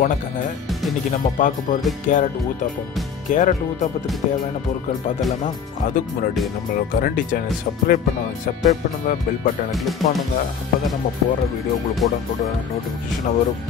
வணக்கங்க. இன்றைக்கி நம்ம பார்க்க போகிறது கேரட் ஊத்தாப்பம். கேரட் ஊத்தாப்பத்துக்கு தேவையான பொருட்கள் பார்த்தலாமா அதுக்கு முன்னாடி நம்மளோட கரண்டி சேனல் சப்ஸ்கிரைப் பண்ணுங்க சப்ஸ்கிரைப் பண்ணுங்க பெல் பட்டனை கிளிக் பண்ணுங்க. அப்போ தான் நம்ம போகிற வீடியோ உங்களுக்கு கூட நோட்டிஃபிகேஷனாக வரும்.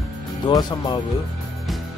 தோசை மாவு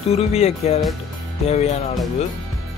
துருவிய கேரட் தேவையான அளவு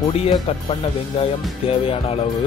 பொடியாக கட் பண்ண வெங்காயம் தேவையான அளவு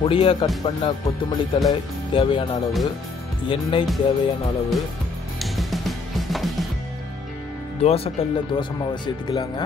பொடியாக கட் பண்ண கொத்தமல்லி தழை தேவையான அளவு எண்ணெய் தேவையான அளவு தோசைக்கல்ல தோசை மாவை சேர்த்துக்கலாங்க.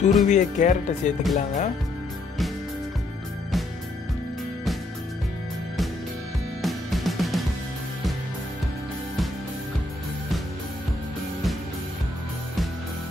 துருவிய கேரட்டை சேர்த்துக்கலாங்க.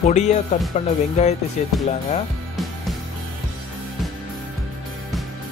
பொடியாக கட் பண்ண வெங்காயத்தை சேர்த்துக்கலாங்க.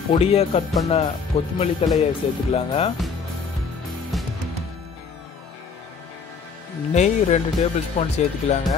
பொடியை கட் பண்ண கொத்தமல்லி தலையை சேர்த்துக்கலாங்க. நெய் ரெண்டு டேபிள் ஸ்பூன் சேர்த்துக்கலாங்க.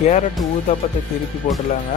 கேரட் ஊத்தாப்பத்தை திருப்பி போட்டுடலாங்க.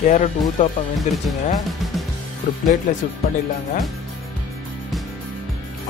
கேரட் ஊத்தாப்பம் வெந்துருச்சுங்க. ஒரு பிளேட்டில் ஷிஃப்ட் பண்ணிடலாங்க.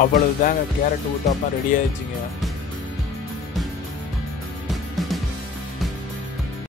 அவ்வளவுதாங்க கேரட் ஊத்தாப்பம் ரெடி ஆயிடுச்சுங்க.